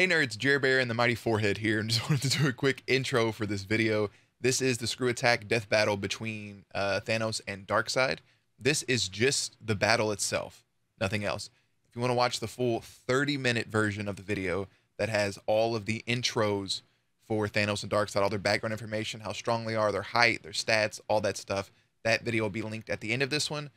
Hey nerds, Jerry Bear and the Mighty Forehead here, and just wanted to do a quick intro for this video. This is the ScrewAttack death battle between uh, Thanos and Darkseid. This is just the battle itself, nothing else. If you want to watch the full 30 minute version of the video that has all of the intros for Thanos and Darkseid, all their background information, how strong they are, their height, their stats, all that stuff, that video will be linked at the end of this one,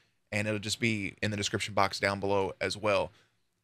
and it'll just be in the description box down below as well.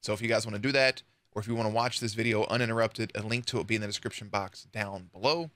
So if you guys want to do that, or if you want to watch this video uninterrupted, a link to it will be in the description box down below.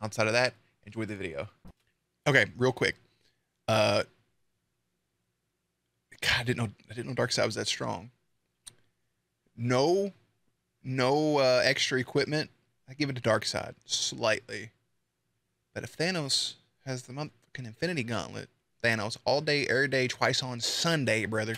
Outside of that, enjoy the video. Okay, real quick. Uh, God, I didn't know I didn't know Darkseid was that strong. No, no uh, extra equipment. I give it to Darkseid slightly. But if Thanos has the motherfucking Infinity Gauntlet, Thanos all day, every day, twice on Sunday, brother.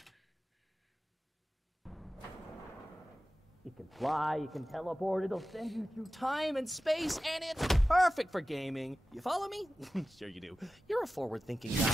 Can fly, you can teleport, it'll send you through time and space, and it's perfect for gaming. You follow me? sure you do. You're a forward-thinking guy.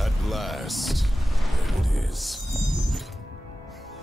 At last, there it is.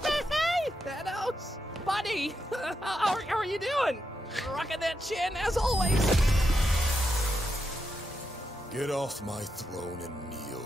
Hey, hey, Thanos! Buddy! how, how are you doing? Rocking that chin, as always. Get off my throne and kneel.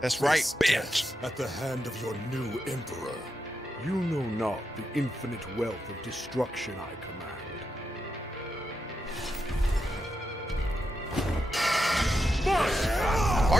That's right, bitch. At the hand of your new emperor. You know not the infinite wealth of destruction I command.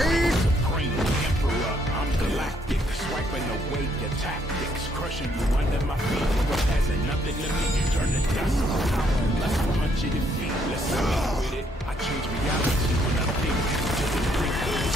You? Supreme Emperor, I'm galactic, swiping away your tactics, crushing you under my feet. What has nothing to me, turn to dust. Powerless, punch feet. Let's go with it. I change reality when I think to the brink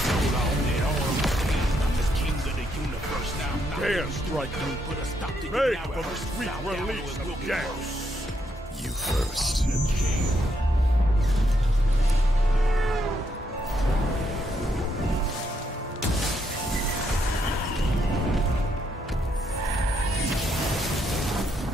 universe now. I'm not Dare gonna strike do. Put a stop to you for the hurts. sweet release of will be You first. The.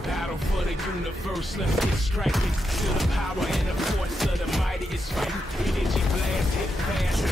Battle for the universe, let's get striking. Feel the power and the force of the mighty is fighting. Energy blast, hit fast.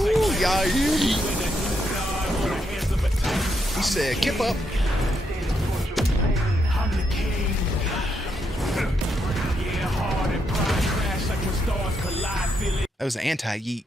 Ooh, yeah, yeah. Stars said, "Keep up." That was an anti-yeet.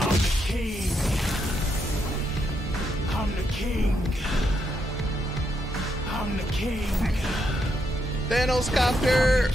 I'm the king. I'm the king. I'm the king. Thanos copter.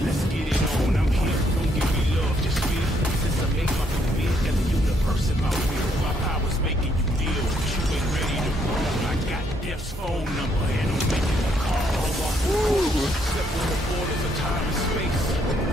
Let's get it on. I'm here. Don't give me love, just feel. Since I make my commit, got the universe in my will. My power's making you deal. But you ain't ready to roll. I got Death's phone number and I'm making a call. Step on the borders of time and space.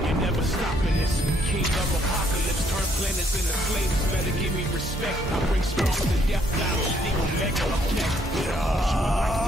You're never stopping this. King of apocalypse, turn planets into slaves. Better give me respect. I bring sparks to death down. The Omega effect. You a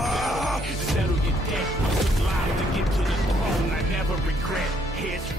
battle. Settle your debt. I was live to get to the throne. I never regret.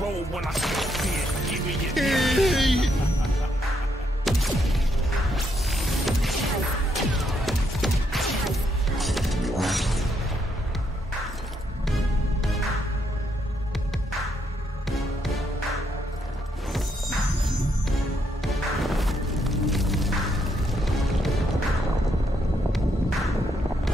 Roll when I step in. Give me your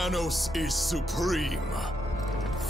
Thanos is supreme.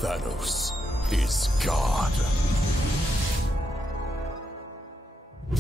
Thanos is God.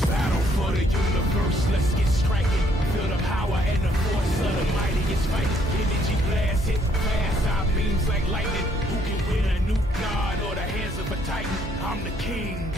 Battle for the universe, let's get striking. Feel the power and the force of the mightiest fight. Energy blast fast, our beams like lightning. Who can win a new god or the hands of a titan? I'm the king.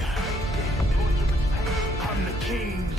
I'm the king.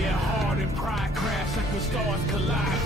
Yeah, and pride crash like when stars collide.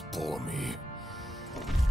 Bore me.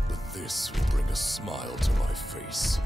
But this will bring a smile to my face.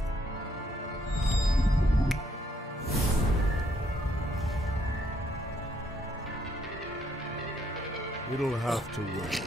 It'll have to wait.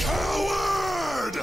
Coward!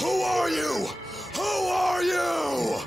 Who are you? Who are you?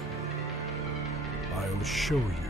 I'll show you.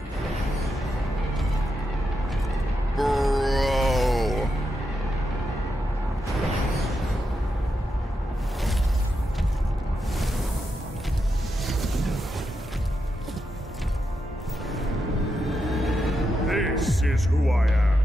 Is who I am.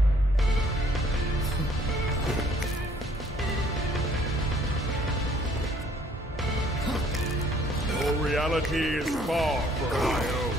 Your reality is far from my own.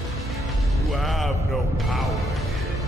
You have no power here.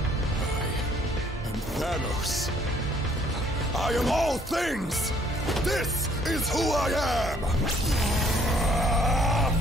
I am Thanos. I am all things. This is who I am. Ah!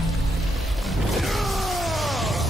Ah!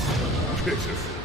Pitiful.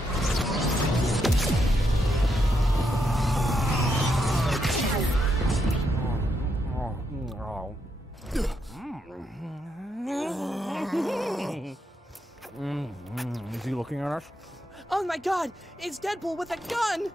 Mm. Is he looking at us? Oh my god! It's Deadpool with a gun!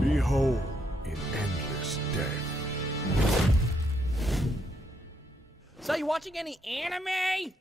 Be whole in endless death. So you watching any anime?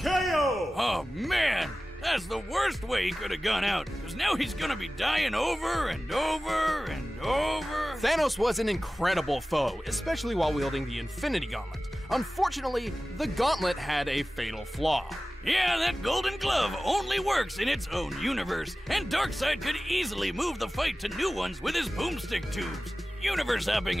KO! Oh man, that's the worst way he could have gone out. Because now he's gonna be dying over and over and over. Thanos was an incredible foe, especially while wielding the Infinity Gauntlet. Unfortunately, the gauntlet had a fatal flaw. Yeah, that golden glove only works in its own universe, and Darkseid could easily move the fight to new ones with his boomstick tubes. Universe hopping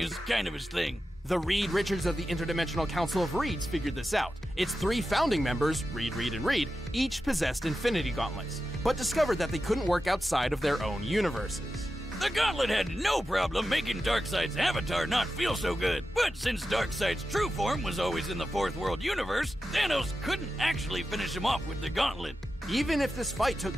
is kind of his thing. The Reed Richards of the Interdimensional Council of Reeds figured this out. Its three founding members, Reed, Reed, and Reed, each possessed Infinity Gauntlets, but discovered that they couldn't work outside of their own universes. The gauntlet had no problem making Darkseid's avatar not feel so good. But since Darkseid's true form was always in the Fourth World universe, Thanos couldn't actually finish him off with the gauntlet. Even if this fight took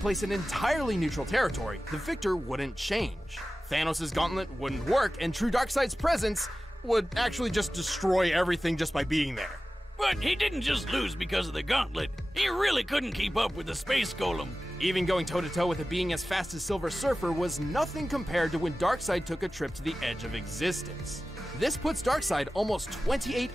place in entirely neutral territory, the victor wouldn't change. Thanos' gauntlet wouldn't work, and True Darkseid's presence would actually just destroy everything just by being there. But he didn't just lose because of the gauntlet. He really couldn't keep up with the space golem. Even going toe to toe with a being as fast as Silver Surfer was nothing compared to when Darkseid took a trip to the edge of existence. This puts Darkseid almost 28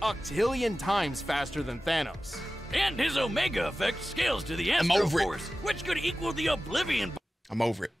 octillion times faster than Thanos. And his Omega effect scales to the I'm Astro. Force, which could equal the Oblivion I'm over it.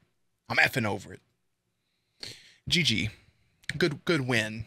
I'm effing over it. GG. Good good win.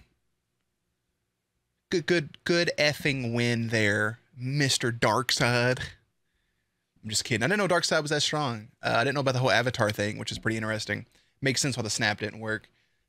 Good good good effing win there, Mr. Darkseid. I'm just kidding. I didn't know Darkseid was that strong. Uh, I didn't know about the whole Avatar thing, which is pretty interesting. Makes sense why the snap didn't work.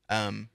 Um,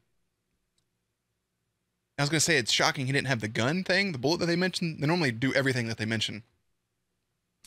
I was gonna say it's shocking he didn't have the gun thing, the bullet that they mentioned. They normally do everything that they mention.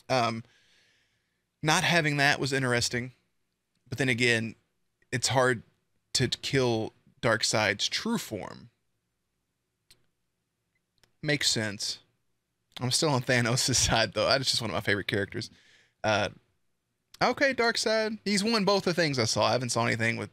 Um, not having that was interesting, but then again, it's hard to kill Darkseid's true form. Makes sense. I'm still on Thanos' side though. That's just one of my favorite characters. Uh, okay, Side. He's won both the things I saw. I haven't saw anything with.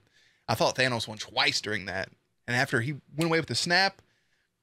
I thought Thanos won twice during that, and after he went away with the snap,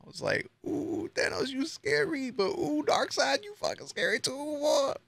I was like, "Ooh, Thanos, you scary," but ooh, Darkseid, you fucking scary too. What?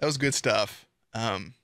That was good stuff. Um.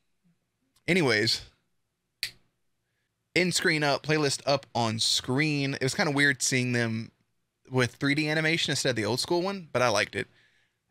Anyways, in screen up, playlist up on screen. It was kind of weird seeing them with 3D animation instead of the old school one, but I liked it.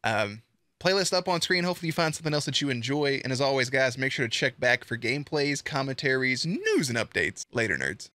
Um, playlist up on screen. Hopefully, you find something else that you enjoy. And as always, guys, make sure to check back for gameplays, commentaries, news, and updates. Later, nerds.